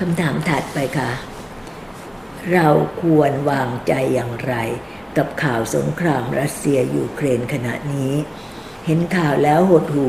คำถามถัดไปค่ะ เราควรวางใจอย่างไร กับข่าวสงครามรัสเซียยูเครนขณะนี้ เห็นข่าวแล้วหดหู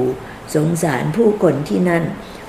สงสารผู้คนที่นั่น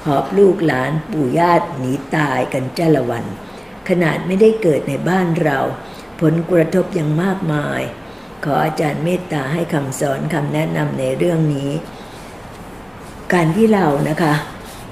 หอบลูกหลานปู่ญาติหนีตายกันจ้าละวัน ขนาดไม่ได้เกิดในบ้านเรา ผลกระทบยังมากมาย ขออาจารย์เมตตาให้คำสอนคำแนะนำในเรื่องนี้ การที่เรานะคะ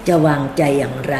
จะวางใจอย่างไร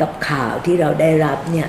กับข่าวที่เราได้รับเนี่ย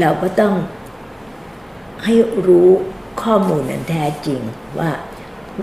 เราก็ต้องให้รู้ข้อมูลนั้นแท้จริงว่า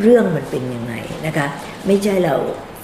เรื่องมันเป็นยังไงนะคะ ไม่ใช่เรา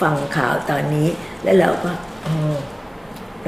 ฟังข่าวตอนนี้แล้วเราก็อ๋อ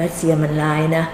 รัสเซียมันร้ายนะ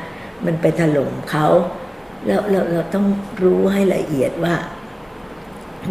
มันไปถล่มเขาแล้วเราเราต้องรู้ให้ละเอียดว่า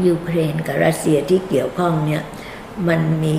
ยูเครนกับรัสเซียที่เกี่ยวข้องเนี่ยมันมี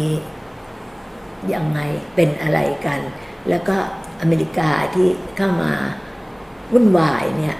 ยังไงเป็นอะไรกัน แล้วก็ อเมริกาที่เข้ามาวุ่นวายเนี่ย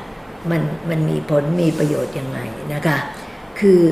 มันมันมีผลมีประโยชน์ยังไงนะคะคือ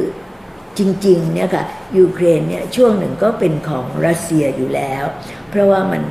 จริงๆเนี่ยค่ะยูเครนเนี่ยช่วงหนึ่งก็เป็นของรัสเซียอยู่แล้ว เพราะว่ามัน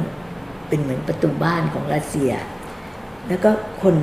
เป็นเหมือนประตูบ้านของรัสเซีย แล้วก็คน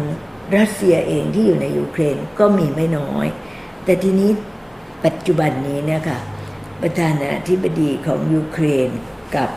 รัสเซียเองที่อยู่ในยูเครนก็มีไม่น้อย แต่ทีนี้ปัจจุบันนี้เนี่ยค่ะประธานาธิบดีของยูเครนกับ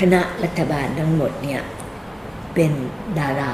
คณะรัฐบาลทั้งหมดเนี่ยเป็นดารา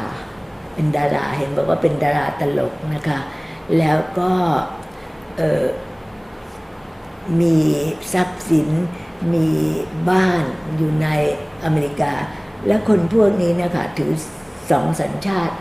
เป็นดาราเห็นบอกว่าเป็นดาราตลกนะคะ แล้วก็มีทรัพย์สินมีบ้านอยู่ในอเมริกา และคนพวกนี้นะคะถือสองสัญชาติ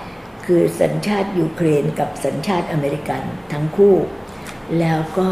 คือสัญชาติยูเครนกับสัญชาติอเมริกันทั้งคู่ แล้วก็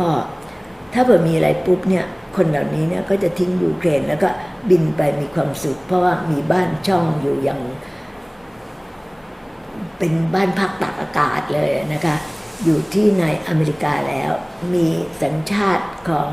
ถ้าเกิดมีอะไรปุ๊บเนี่ย คนเหล่านี้เนี่ยก็จะทิ้งยูเครนแล้วก็บินไปมีความสุข เพราะว่ามีบ้านช่องอยู่อย่าง เป็นบ้านพักตักอากาศเลยนะคะ อยู่ที่ในอเมริกาแล้ว มีสัญชาติของ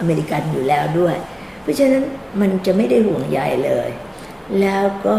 อเมริกันอยู่แล้วด้วย เพราะฉะนั้นมันจะไม่ได้ห่วงใยเลย แล้วก็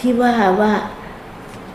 ที่ว่าว่า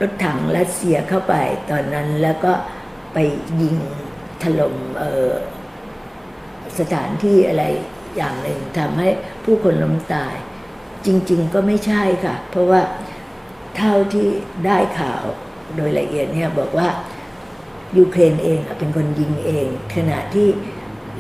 รถถังรัสเซียเข้าไปตอนนั้นแล้วก็ไปยิงถล่ม สถานที่อะไรอย่างหนึ่งทำให้ผู้คนล้มตาย จริง ๆ ก็ไม่ใช่ค่ะ เพราะว่าเท่าที่ได้ข่าวโดยละเอียดเนี่ยบอกว่ายูเครนเองเป็นคนยิงเอง ขณะที่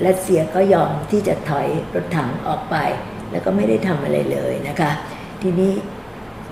รัสเซียก็ยอมที่จะถอยรถถังออกไป แล้วก็ไม่ได้ทำอะไรเลยนะคะ ทีนี้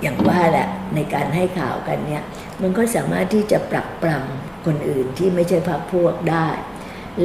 อย่างว่าแหละในการให้ข่าวกันเนี่ย มันก็สามารถที่จะปรับปรำคนอื่นที่ไม่ใช่พรรคพวกได้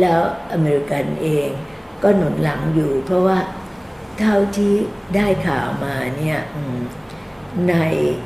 แล้วอเมริกันเองก็หนุนหลังอยู่ เพราะว่าเท่าที่ได้ข่าวมาเนี่ยใน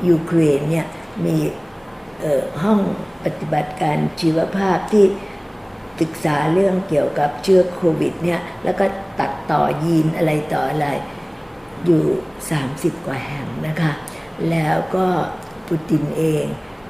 ยูเครนเนี่ยมีห้องปฏิบัติการชีวภาพที่ศึกษาเรื่องเกี่ยวกับเชื้อโควิดเนี่ยแล้วก็ตัดต่อยีนอะไรต่ออะไร อยู่ 30 กว่าแห่งนะคะ แล้วก็ปูตินเอง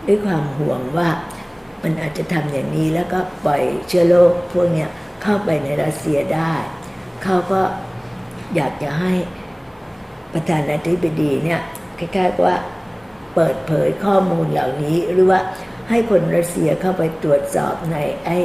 ด้วยความห่วงว่า มันอาจจะทำอย่างนี้แล้วก็ปล่อยเชื้อโรคพวกนี้เข้าไปในรัสเซียได้ เขาก็อยากจะให้ประธานาธิบดีเนี่ยคล้ายๆว่าเปิดเผยข้อมูลเหล่านี้ หรือว่าให้คนรัสเซียเข้าไปตรวจสอบในไอ้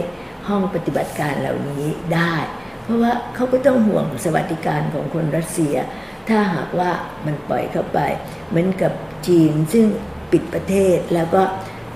ห้องปฏิบัติการเหล่านี้ได้ เพราะว่าเขาก็ต้องห่วงสวัสดิการของคนรัสเซีย ถ้าหากว่ามันปล่อยเข้าไป เหมือนกับจีนซึ่งปิดประเทศแล้วก็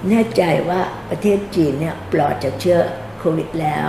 แน่ใจว่าประเทศจีนเนี่ยปลอดจากเชื้อโควิดแล้ว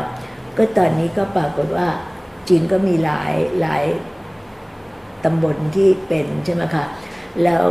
ก็ตอนนี้ก็ปรากฏว่าจีนก็มีหลายหลายตำบลที่เป็นใช่ไหมคะ แล้ว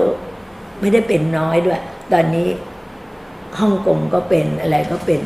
ไม่ได้เป็นน้อยด้วย ตอนนี้ฮ่องกงก็เป็นอะไรก็เป็น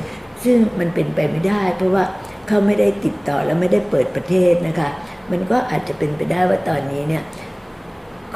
ซึ่งมันเป็นไปไม่ได้ เพราะว่าเขาไม่ได้ติดต่อแล้วไม่ได้เปิดประเทศนะคะ มันก็อาจจะเป็นไปได้ว่าตอนนี้เนี่ย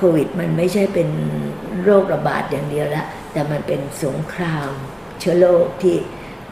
โควิดมันไม่ใช่เป็นโรคระบาดอย่างเดียวละแต่มันเป็นสงครามเชื้อโรคที่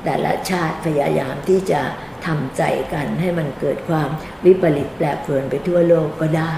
แต่ละชาติพยายามที่จะทำใจกันให้มันเกิดความวิปริตแปรปรวนไปทั่วโลกก็ได้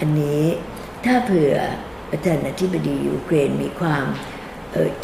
อันนี้ถ้าเผื่อประธานาธิบดียูเครนมีความ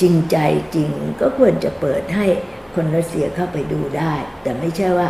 จริงใจจริงก็ควรจะเปิดให้คนรัสเซียเข้าไปดูได้ แต่ไม่ใช่ว่า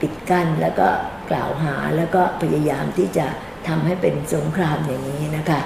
ปิดกั้นแล้วก็กล่าวหาแล้วก็พยายามที่จะ ทำให้เป็นสงครามอย่างนี้นะคะ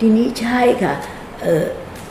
ทีนี้ใช่ค่ะ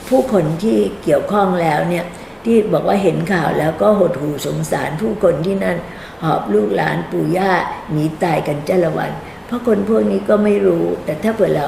ผู้คนที่เกี่ยวข้องแล้วเนี่ยที่บอกว่าเห็นข่าวแล้วก็หดหูสงสารผู้คนที่นั่นหอบลูกหลานปู่ย่าหนีตายกันจละวัน เพราะคนพวกนี้ก็ไม่รู้ แต่ถ้าเผื่อเรา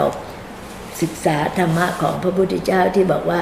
ศึกษาธรรมะของพระพุทธเจ้าที่บอกว่า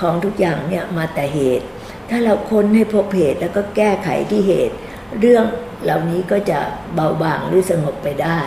ของทุกอย่างเนี่ยมาแต่เหตุ ถ้าเราค้นให้พบเหตุแล้วก็แก้ไขที่เหตุ เรื่องเหล่านี้ก็จะเบาบางหรือสงบไปได้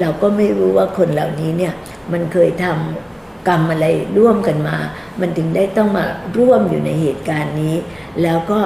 เราก็ไม่รู้ว่าคนเหล่านี้เนี่ยมันเคยทำกรรมอะไรร่วมกันมา มันถึงได้ต้องมาร่วมอยู่ในเหตุการณ์นี้ แล้วก็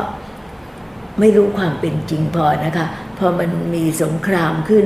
ไม่รู้ความเป็นจริงพอนะคะ พอมันมีสงครามขึ้น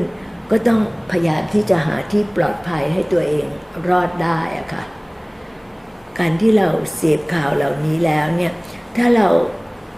ก็ต้องพยายามที่จะหาที่ปลอดภัยให้ตัวเองรอดได้อะค่ะ การที่เราเสพข่าวเหล่านี้แล้วเนี่ย ถ้าเรา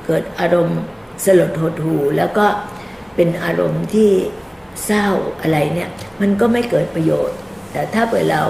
เกิดอารมณ์สลดหดหูแล้วก็เป็นอารมณ์ที่ เศร้าอะไรเนี่ยมันก็ไม่เกิดประโยชน์ แต่ถ้าเผื่อเรา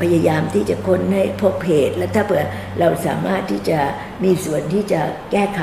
พยายามที่จะค้นให้พบเหตุ และถ้าเผื่อเราสามารถที่จะมีส่วนที่จะแก้ไข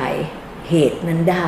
เหตุนั้นได้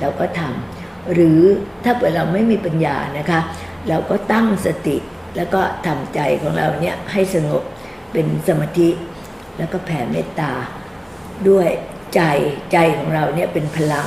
เราก็ทำหรือถ้าเผื่อเราไม่มีปัญญานะคะ เราก็ตั้งสติแล้วก็ทำใจของเราเนี่ยให้สงบเป็นสมาธิ แล้วก็แผ่เมตตา ด้วยใจใจของเราเนี่ยเป็นพลัง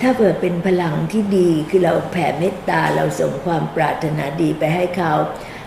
ถ้าเผื่อเป็นพลังที่ดีคือเราแผ่เมตตาเราส่งความปรารถนาดีไปให้เขา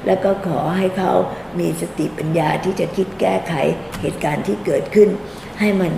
แล้วก็ขอให้เขามีสติปัญญาที่จะคิดแก้ไขเหตุการณ์ที่เกิดขึ้น ให้มัน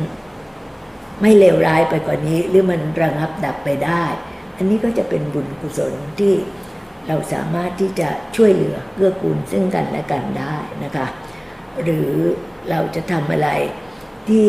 ไม่เลวร้ายไปกว่านี้ หรือมันระงับดับไปได้ อันนี้ก็จะเป็นบุญกุศลที่เราสามารถที่จะช่วยเหลือเกื้อกูลซึ่งกันและกันได้นะคะ หรือเราจะทำอะไรที่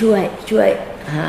ช่วยช่วยหา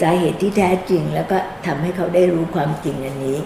สาเหตุที่แท้จริงแล้วก็ทำให้เขาได้รู้ความจริงอันนี้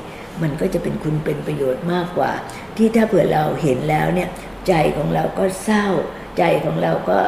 มันก็จะเป็นคุณเป็นประโยชน์มากกว่า ที่ถ้าเผื่อเราเห็นแล้วเนี่ยใจของเราก็เศร้า ใจของเราก็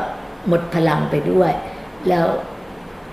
หมดพลังไปด้วย แล้ว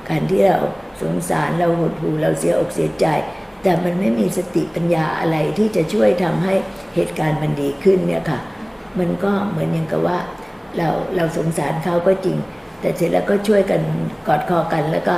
การที่เราสงสารเราหดหู่เราเสียอกเสียใจ แต่มันไม่มีสติปัญญาอะไรที่จะช่วยทำให้เหตุการณ์มันดีขึ้นเนี่ยค่ะ มันก็เหมือนอย่างกับว่าเราเราสงสารเขาก็จริง แต่เสร็จแล้วก็ช่วยกันกอดคอกันแล้วก็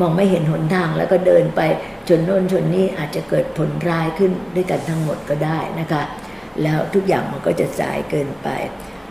มองไม่เห็นหนทางแล้วก็เดินไปจนโน่นชนนี่อาจจะเกิดผลร้ายขึ้นด้วยกันทั้งหมดก็ได้นะคะ แล้วทุกอย่างมันก็จะสายเกินไป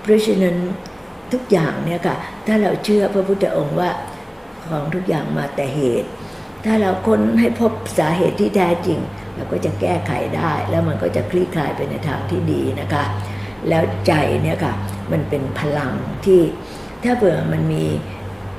เพราะฉะนั้นทุกอย่างเนี่ยค่ะ ถ้าเราเชื่อพระพุทธองค์ว่าของทุกอย่างมาแต่เหตุ ถ้าเราค้นให้พบสาเหตุที่แท้จริง เราก็จะแก้ไขได้ แล้วมันก็จะคลี่คลายไปในทางที่ดีนะคะ แล้วใจเนี่ยค่ะมันเป็นพลังที่ถ้าเผื่อมันมี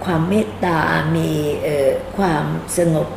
ความเมตตา มีความสงบ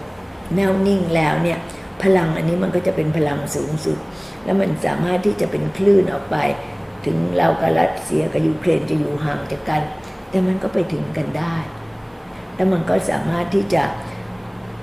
แน่วนิ่งแล้วเนี่ยพลังอันนี้มันก็จะเป็นพลังสูงสุด แล้วมันสามารถที่จะเป็นคลื่นออกไป ถึงเรากับรัสเซียกับยูเครนจะอยู่ห่างจากกัน แต่มันก็ไปถึงกันได้ แล้วมันก็สามารถที่จะ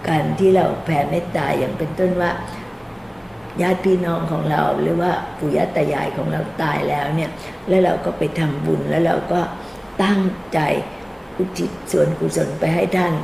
การที่เราแผ่เมตตาอย่างเป็นต้นว่าญาติพี่น้องของเราหรือว่าปู่ย่าตายายของเราตายแล้วเนี่ยแล้วเราก็ไปทำบุญแล้วเราก็ตั้งใจ อุทิศส่วนกุศลไปให้ท่าน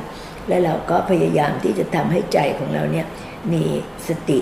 แล้วเราก็พยายามที่จะทำให้ใจของเราเนี่ยมีสติ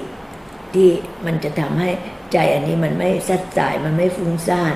ที่มันจะทำให้ใจอันนี้มันไม่สัดสายมันไม่ฟุ้งซ่าน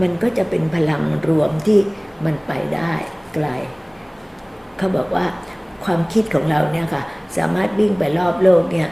มันก็จะเป็นพลังรวมที่มันไปได้ไกล เขาบอกว่าความคิดของเราเนี่ยค่ะ สามารถวิ่งไปรอบโลกเนี่ย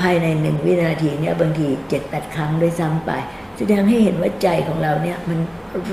ภายในหนึ่งวินาทีเนี่ยบางทีเจ็ดแปดครั้งด้วยซ้ำไป แสดงให้เห็นว่าใจของเราเนี่ยมัน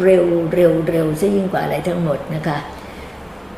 เร็วเร็วเร็วซะยิ่งกว่าอะไรทั้งหมดนะคะ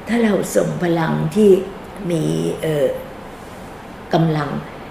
ถ้าเราส่งพลังที่มีเออกำลัง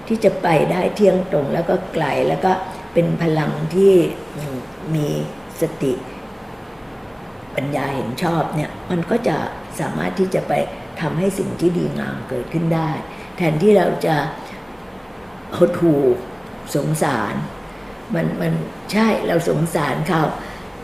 ที่จะไปได้เที่ยงตรงแล้วก็ไกลแล้วก็เป็นพลังที่มีสติปัญญาเห็นชอบเนี่ยมันก็จะสามารถที่จะไปทำให้สิ่งที่ดีงามเกิดขึ้นได้ แทนที่เราจะหดหู่สงสารมันมันใช่เราสงสารเขา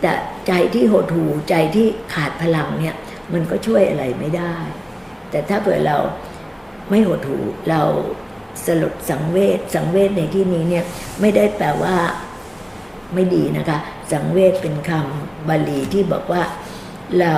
แต่ใจที่หดหู่ใจที่ขาดพลังเนี่ย มันก็ช่วยอะไรไม่ได้ แต่ถ้าเผื่อเราไม่หดหู่เราสลดสังเวชสังเวชในที่นี้เนี่ยไม่ได้แปลว่าไม่ดีนะคะ สังเวชเป็นคำบาลีที่บอกว่าเรา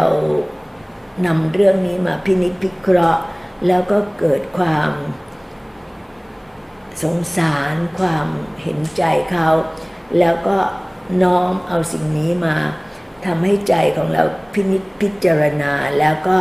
นำเรื่องนี้มาพินิจพิเคราะห์ แล้วก็เกิดความสงสารความเห็นใจเขา แล้วก็น้อมเอาสิ่งนี้มา ทำให้ใจของเราพินิจพิจารณาแล้วก็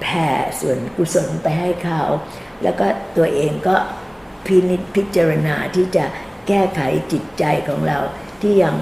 แผ่ส่วนกุศลไปให้เขา แล้วก็ตัวเองก็พินิจพิจารณาที่จะแก้ไขจิตใจของเราที่ยัง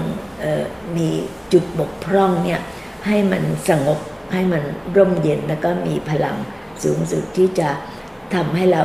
มีจุดบกพร่องเนี่ยให้มันสงบให้มันร่มเย็นแล้วก็มีพลังสูงสุดที่จะทำให้เรา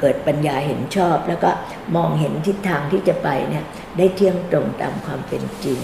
เกิดปัญญาเห็นชอบ แล้วก็มองเห็นทิศทางที่จะไปเนี่ยได้เที่ยงตรงตามความเป็นจริง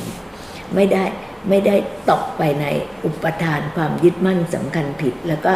ไม่ได้ ไม่ได้ตกไปในอุปทานความยึดมั่นสำคัญผิด แล้วก็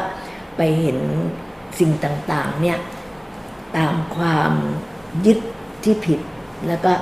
ไปเห็นสิ่งต่างๆเนี่ยตามความยึดที่ผิด แล้วก็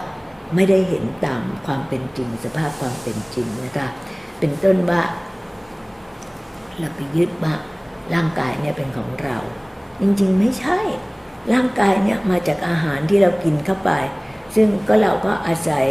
ไม่ได้เห็นตามความเป็นจริง สภาพความเป็นจริงนะคะเป็นต้นว่าเราไปยึดว่าร่างกายเนี่ยเป็นของเรา จริงๆไม่ใช่ ร่างกายเนี่ยมาจากอาหารที่เรากินเข้าไป ซึ่งก็เราก็อาศัย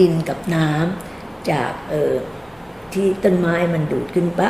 ดินกับน้ำ จากเออที่ต้นไม้มันดูดขึ้นไป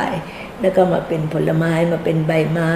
แล้วก็มาเป็นผลไม้มาเป็นใบไม้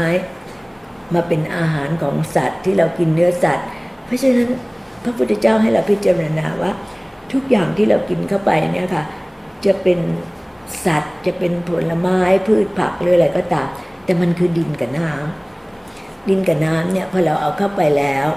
มาเป็นอาหารของสัตว์ที่เรากินเนื้อสัตว์ เพราะฉะนั้นพระพุทธเจ้าให้เราพิจารณาว่า ทุกอย่างที่เรากินเข้าไปเนี่ยค่ะ จะเป็นสัตว์จะเป็นผลไม้พืชผักหรืออะไรก็ตาม แต่มันคือดินกับน้ำดินกับน้ำเนี่ยพอเราเอาเข้าไปแล้ว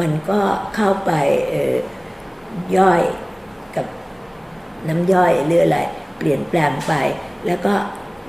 มันก็เข้าไปย่อย น้ำย่อยหรืออะไรเปลี่ยนแปลงไป แล้วก็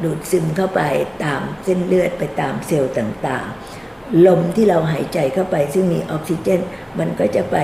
ดูดซึมเข้าไปตามเส้นเลือดไปตามเซลล์ต่างๆ ลมที่เราหายใจเข้าไปซึ่งมีออกซิเจน มันก็จะไป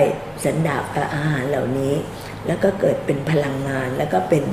สันดาบกับอาหารเหล่านี้ แล้วก็เกิดเป็นพลังงานแล้วก็เป็น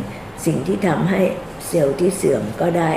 สิ่งที่ทำให้เซลล์ที่เสื่อมก็ได้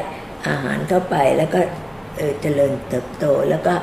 อาหารเข้าไปแล้วก็เจริญเติบโตแล้วก็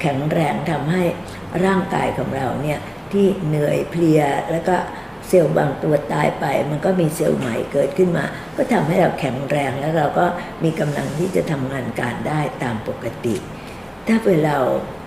แข็งแรงทำให้ร่างกายของเราเนี่ยที่เหนื่อยเพลียแล้วก็ ซลล์บางตัวตายไป มันก็มีเซลล์ใหม่เกิดขึ้นมา ก็ทำให้เราแข็งแรงแล้วเราก็มีกำลังที่จะทำงานการได้ตามปกติ ถ้าเวลา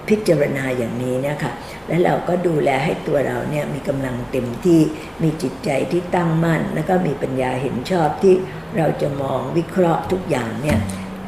พิจารณาอย่างนี้เนี่ยค่ะแล้วเราก็ดูแลให้ตัวเราเนี่ยมีกำลังเต็มที่มีจิตใจที่ตั้งมั่น แล้วก็มีปัญญาเห็นชอบที่เราจะมองวิเคราะห์ทุกอย่างเนี่ย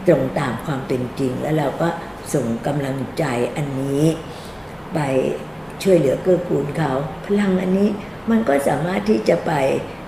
ตรงตามความเป็นจริง แล้วเราก็ส่งกำลังใจอันนี้ ไปช่วยเหลือเกื้อกูลเขา พลังอันนี้ มันก็สามารถที่จะไป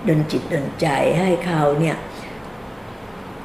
ดนจิตดนใจให้เขาเนี่ย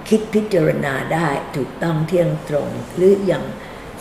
คิดพิจารณาได้ถูกต้องเที่ยงตรง หรืออย่าง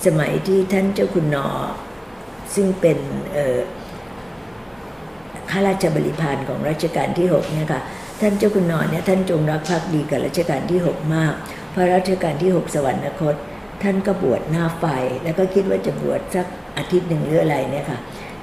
สมัยที่ท่านเจ้าคุณนอ ซึ่งเป็นข้าราชบริพารของรัชกาลที่หกเนี่ยค่ะท่านเจ้าคุณนอเนี่ยท่านจงรักภักดีกับรัชกาลที่หกมากพระรัชกาลที่หกสวรรคต ท่านก็บวชหน้าไฟ แล้วก็คิดว่าจะบวชสักอาทิตย์หนึ่งหรืออะไรเนี่ยค่ะ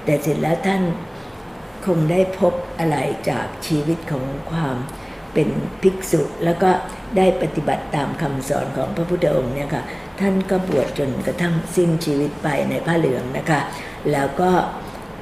แต่เสร็จแล้วท่าน คงได้พบอะไรจากชีวิตของความเป็นภิกษุ แล้วก็ได้ปฏิบัติตามคำสอนของพระพุทธองค์เนี่ยค่ะท่านก็บวชจนกระทั่งสิ้นชีวิตไปในผ้าเหลืองนะคะ แล้วก็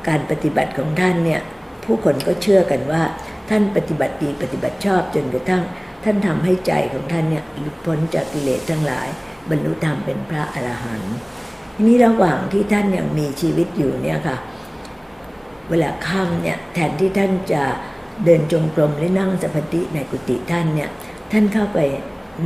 การปฏิบัติของท่านเนี่ยผู้คนก็เชื่อกันว่า ท่านปฏิบัติดีปฏิบัติชอบจนกระทั่ง ท่านทำให้ใจของท่านเนี่ยหลุดพ้นจากกิเลสทั้งหลาย บรรลุธรรมเป็นพระอรหันต์นี้ระหว่างที่ท่านยังมีชีวิตอยู่เนี่ยค่ะ เวลาค่ำเนี่ยแทนที่ท่านจะเดินจงกรมและนั่งสมาธิในกุฏิท่านเนี่ยท่านเข้าไป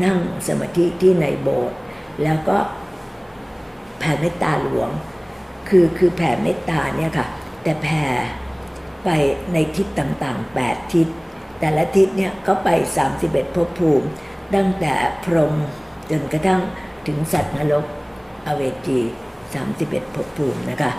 นั่งสมาธิที่ในโบสถ์แล้วก็แผ่เมตตาหลวง คือคือแผ่เมตตาเนี่ยค่ะ แต่แผ่ไปในทิศต่างๆ 8 ทิศ แต่ละทิศเนี่ยก็ไป 31ภพภูมิ ตั้งแต่พรหมจนกระทั่งถึงสัตว์นรกอเวจี 31ภพภูมินะคะ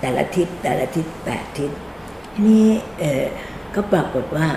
แต่ละทิศแต่ละทิศ8ทิศนี่เออก็ปรากฏว่า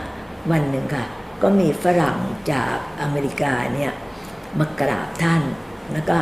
วันหนึ่งค่ะ ก็มีฝรั่งจากอเมริกาเนี่ยมากราบท่าน แล้วก็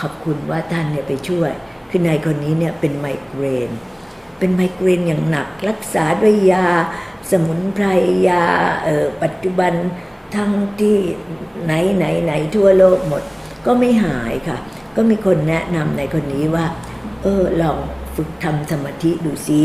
ขอบคุณว่าท่านเนี่ยไปช่วย คือนายคนนี้เนี่ยเป็นไมเกรน เป็นไมเกรนอย่างหนัก รักษาด้วยยาสมุนไพรยาออปัจจุบันทั้งที่ไหนไหนไหนทั่วโลกหมด ก็ไม่หายค่ะ ก็มีคนแนะนำในคนนี้ว่า เออลอง ฝึกทำสมาธิดูสิ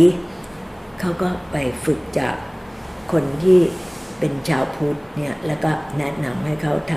เขาก็ไปฝึกจากคนที่เป็นชาวพุทธเนี่ยแล้วก็แนะนำให้เขาท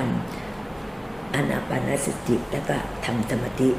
ำอนาปานสติแล้วก็ทำสมาธิ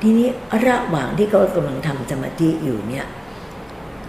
ทีนี้ระหว่างที่เขากำลังทำสมาธิอยู่เนี่ย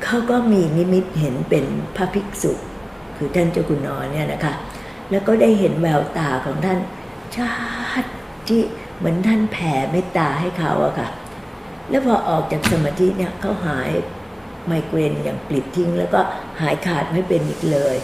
เขาก็มีนิมิตเห็นเป็นพระภิกษุ คือท่านเจ้าคุณนอเนี่ยนะคะแล้วก็ได้เห็นแววตาของท่านชัดที่เหมือนท่านแผ่เมตตาให้เขาอะค่ะ แล้วพอออกจากสมาธิเนี่ยเขาหายไมเกรนอย่างปลิดทิ้ง แล้วก็หายขาดไม่เป็นอีกเลย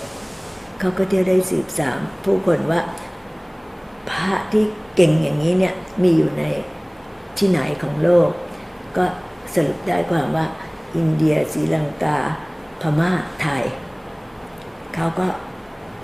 เขาก็จะได้สืบสามผู้คนว่า พระที่เก่งอย่างนี้เนี่ยมีอยู่ในที่ไหนของโลก ก็สรุปได้ความว่า อินเดียศรีลังกา พม่าไทย เขาก็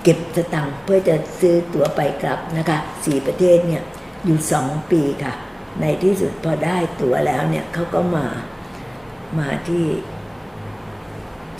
เก็บสตังค์เพื่อจะซื้อตั๋วไปกลับนะคะสี่ประเทศเนี่ยอยู่สองปีค่ะ ในที่สุดพอได้ตั๋วแล้วเนี่ยเขาก็มามาที่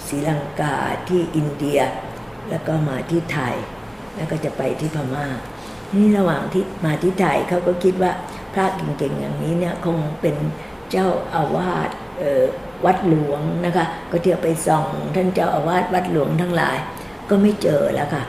ศรีลังกาที่อินเดีย แล้วก็มาที่ไทย แล้วก็จะไปที่พม่านี่ระหว่างที่มาที่ไทยเขาก็คิดว่าพระเก่งๆอย่างนี้เนี่ยคงเป็นเจ้าอาวาสวัดหลวงนะคะ ก็เที่ยวไปส่องท่านเจ้าอาวาสวัดหลวงทั้งหลาย ก็ไม่เจอแล้วค่ะ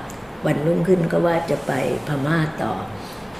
วันรุ่งขึ้นก็ว่าจะไปพม่าต่อ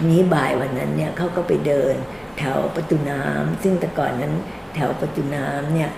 นี้บ่ายวันนั้นเนี่ยเขาก็ไปเดิน แถวประตูน้ำซึ่งแต่ก่อนนั้นแถวประตูน้ำเนี่ย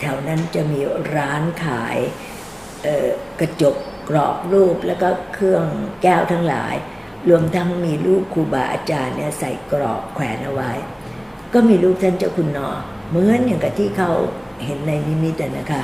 แถวนั้นจะมีร้านขายกระจกกรอบรูปแล้วก็เครื่องแก้วทั้งหลาย รวมทั้งมีรูปครูบาอาจารย์เนี่ยใส่กรอบแขวนเอาไว้ ก็มีรูปท่านเจ้าคุณนอเหมือนอย่างกับที่เขาเห็นในนิมิตนะคะ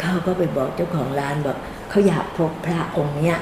เขาก็ไปบอกเจ้าของร้านบอกเขาอยากพบพระองค์เนี้ย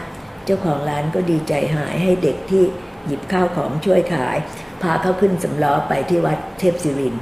เจ้าของร้านก็ดีใจหายให้เด็กที่หยิบข้าวของช่วยขาย พาเขาขึ้นสำล้อไปที่วัดเทพศิริน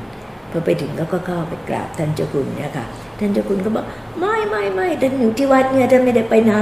พอไปถึงก็ก็เข้าไปกราบท่านเจ้าคุณเนี่ยค่ะท่านเจ้าคุณก็บอกไม่ไม่ไม่ท่านอยู่ที่วัดเนี่ยท่านไม่ได้ไปไหน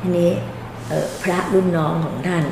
ทีนี้พระรุ่นน้องของท่าน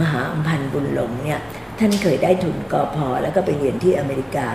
มหาอำพันธ์บุญหลงเนี่ยท่านเคยได้ทุนกอพอแล้วก็ไปเรียนที่อเมริกา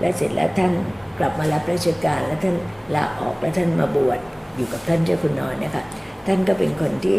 และเสร็จแล้วท่านกลับมารับราชการแล้วท่านลาออกแล้วท่านมาบวชอยู่กับท่านเจ้าคุณน้อนเนี่ยค่ะท่านก็เป็นคนที่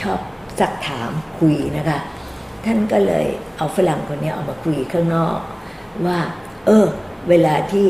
ชอบสักถามคุยนะคะ ท่านก็เลยเอาฝรั่งคนนี้ออกมาคุยข้างนอก ว่า เออ เวลาที่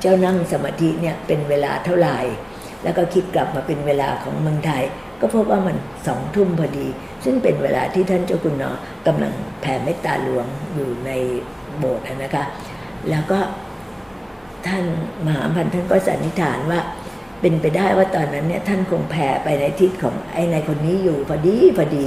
เจ้านั่งสมาธิเนี่ยเป็นเวลาเท่าไหร่แล้วก็คิดกลับมาเป็นเวลาของเมืองไทย ก็พบว่ามันสองทุ่มพอดี ซึ่งเป็นเวลาที่ท่านเจ้าคุณเนอกำลังแผ่เมตตาหลวงอยู่ในโบสถ์นะคะ แล้วก็ท่านมหาพันธ์ท่านก็สันนิษฐานว่า เป็นไปได้ว่าตอนนั้นเนี่ยท่านคงแผ่ไปในทิศของไอ้ในคนนี้อยู่พอดีพอดี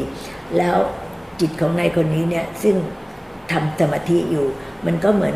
แล้ว จิตของนายคนนี้เนี่ยซึ่งทำสมาธิอยู่ มันก็เหมือน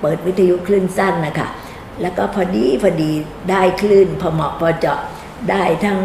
เปิดวิทยุคลื่นสั้นนะคะแล้วก็พอดีพอดีได้คลื่นพอเหมาะพอเจาะได้ทั้ง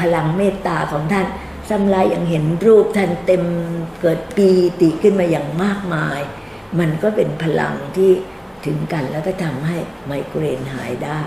พลังเมตตาของท่านสัมลายยังเห็นรูปท่านเต็มเกิดปีติขึ้นมาอย่างมากมาย มันก็เป็นพลังที่ถึงกันแล้วก็ทำให้ไมเกรนหายได้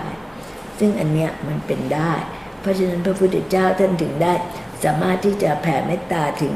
ซึ่งอันเนี้ยมันเป็นได้ เพราะฉะนั้นพระพุทธเจ้าท่านถึงได้ สามารถที่จะแผ่เมตตาถึง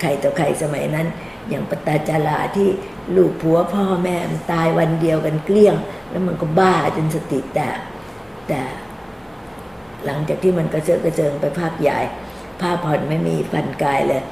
ใครต่อใครสมัยนั้น อย่างปตาจาราที่ลูกผัวพ่อแม่มันตายวันเดียวกันเกลี้ยง แล้วมันก็บ้าจนสติแตกแต่หลังจากที่มันกระเจิงกระเจิงไปภาคใหญ่ผ้าผ่อนไม่มีฟันกายเลย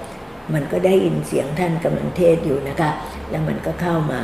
มันก็ได้ยินเสียงท่านกำลังเทศอยู่นะคะ แล้วมันก็เข้ามา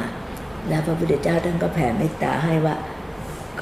แล้วพระพุทธเจ้าท่านก็แผ่เมตตาให้ว่า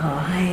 ขอให้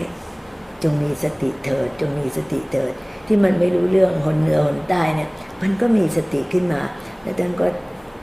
จงมีสติเถิด จงมีสติเถิด ที่มันไม่รู้เรื่องหนเหนือหนใต้เนี่ย มันก็มีสติขึ้นมา แล้วท่านก็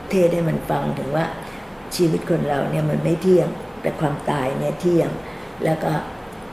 เทศให้มันฟังถึงว่าชีวิตคนเราเนี่ยมันไม่เที่ยงแต่ความตายเนี่ยเที่ยง แล้วก็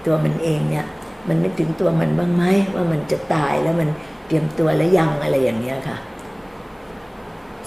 ตัวมันเองเนี่ย มันไม่ถึงตัวมันบ้างไหมว่ามันจะตายแล้วมันเตรียมตัวแล้วยังอะไรอย่างเงี้ยค่ะ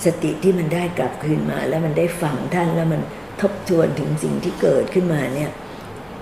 สติที่มันได้กลับคืนมา แล้วมันได้ฟังท่านแล้วมันทบทวนถึงสิ่งที่เกิดขึ้นมาเนี่ย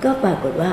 ก็ปรากฏว่า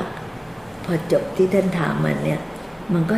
พอจบที่ท่านถามมันเนี่ย มันก็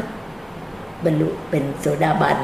บรรลุเป็นโสดาบัน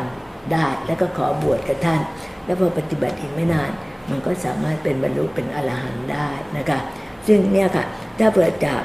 ได้แล้วก็ขอบวชกับท่าน แล้วพอปฏิบัติอีกไม่นาน มันก็สามารถเป็นบรรลุเป็นอรหันต์ได้นะคะซึ่งเนี่ยค่ะถ้าเปิดจาก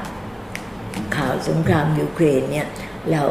ข่าวสงครามยูเครนเนี่ยเรา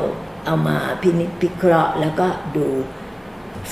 เอามาพินิจพิเคราะห์ แล้วก็ดู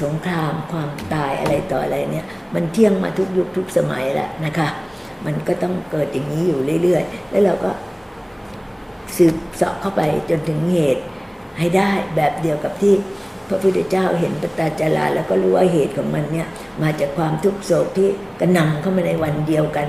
สงครามความตายอะไรต่ออะไรเนี่ยมันเที่ยงมาทุกยุคทุกสมัยแหละนะคะมันก็ต้องเกิดอย่างนี้อยู่เรื่อย ๆ แล้วเราก็สืบเสาะเข้าไปจนถึงเหตุ ให้ได้แบบเดียวกับที่พระพุทธเจ้าเห็นปตาจาราแล้วก็รู้ว่าเหตุของมันเนี่ยมาจากความทุกโศกที่กระหน่ำเข้ามาในวันเดียวกัน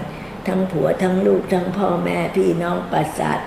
ทั้งผัวทั้งลูกทั้งพ่อแม่พี่น้องประสาท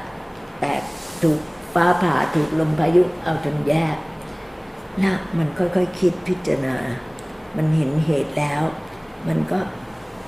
แตกถูกฟ้าผ่าถูกลมพายุเอาจนแย่นะมันค่อยๆคคิดพิจารณา มันเห็นเหตุแล้ว มันก็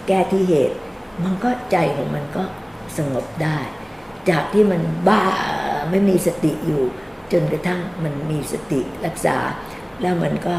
แก้ที่เหตุ มันก็ใจของมันก็สงบได้ จากที่มันบ้าไม่มีสติอยู่ จนกระทั่งมันมีสติรักษา แล้วมันก็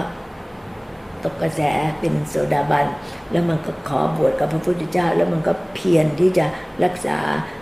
ตกกระแสเป็นโสดาบัน แล้วมันก็ขอบวชกับพระพุทธเจ้า แล้วมันก็เพียรที่จะรักษา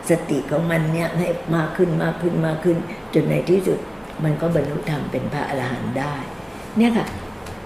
สติของมันเนี่ยให้มากขึ้นมากขึ้นมากขึ้น จนในที่สุดมันก็บรรลุธรรมเป็นพระอรหันต์ได้ เนี่ยค่ะ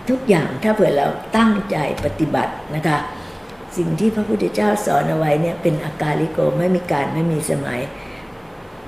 ทุกอย่างถ้าเผื่อเราตั้งใจปฏิบัตินะคะ สิ่งที่พระพุทธเจ้าสอนเอาไว้เนี่ยเป็นอาการลิโกไม่มีการไม่มีสมัย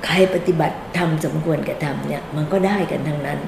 ใครปฏิบัติทำสมควรกระทำเนี่ยมันก็ได้กันทั้งนั้น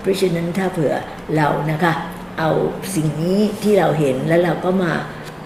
เพราะฉะนั้นถ้าเผื่อเรานะคะ เอาสิ่งนี้ที่เราเห็นแล้วเราก็มา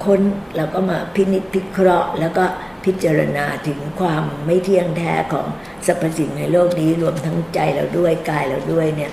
ค้นเราก็มาพินิจพิเคราะห์ แล้วก็พิจารณาถึงความไม่เที่ยงแท้ของสรรพสิ่งในโลกนี้รวมทั้งใจเราด้วยกายเราด้วยเนี่ย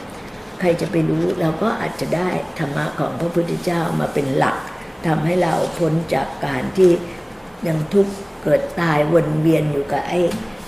ใครจะไปรู้เราก็อาจจะได้ธรรมะของพระพุทธเจ้ามาเป็นหลักทำให้เราพ้นจากการที่ยังทุกข์เกิดตายวนเวียนอยู่กับไอ้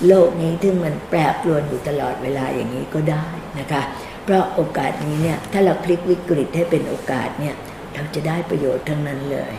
โลกนี้ที่มันแปรปรวนอยู่ตลอดเวลาอย่างนี้ก็ได้นะคะ เพราะโอกาสนี้เนี่ยถ้าเราพลิกวิกฤตให้เป็นโอกาสเนี่ยเราจะได้ประโยชน์ทั้งนั้นเลย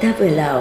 ถ้าเผื่อเรา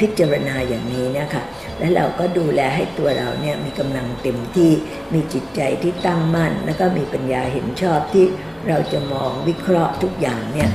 พิจารณาอย่างนี้นี่ยค่ะแล้วเราก็ดูแลให้ตัวเราเนี่ยมีกำลังเต็มที่มีจิตใจที่ตั้งมั่น แล้วก็มีปัญญาเห็นชอบที่เราจะมองวิเคราะห์ทุกอย่างเนี่ย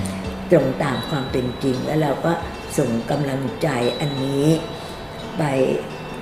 ตรงตามความเป็นจริง แล้วเราก็ ส่งกำลังใจอันนี้ ไป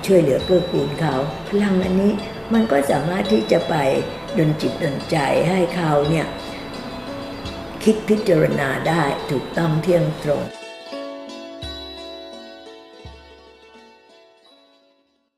ช่วยเหลือเกื้อกูลเขา พลังอันนี้มันก็สามารถที่จะไปดลจิตดลใจให้เขาเนี่ยคิดพิจารณาได้ถูกต้องเที่ยงตรง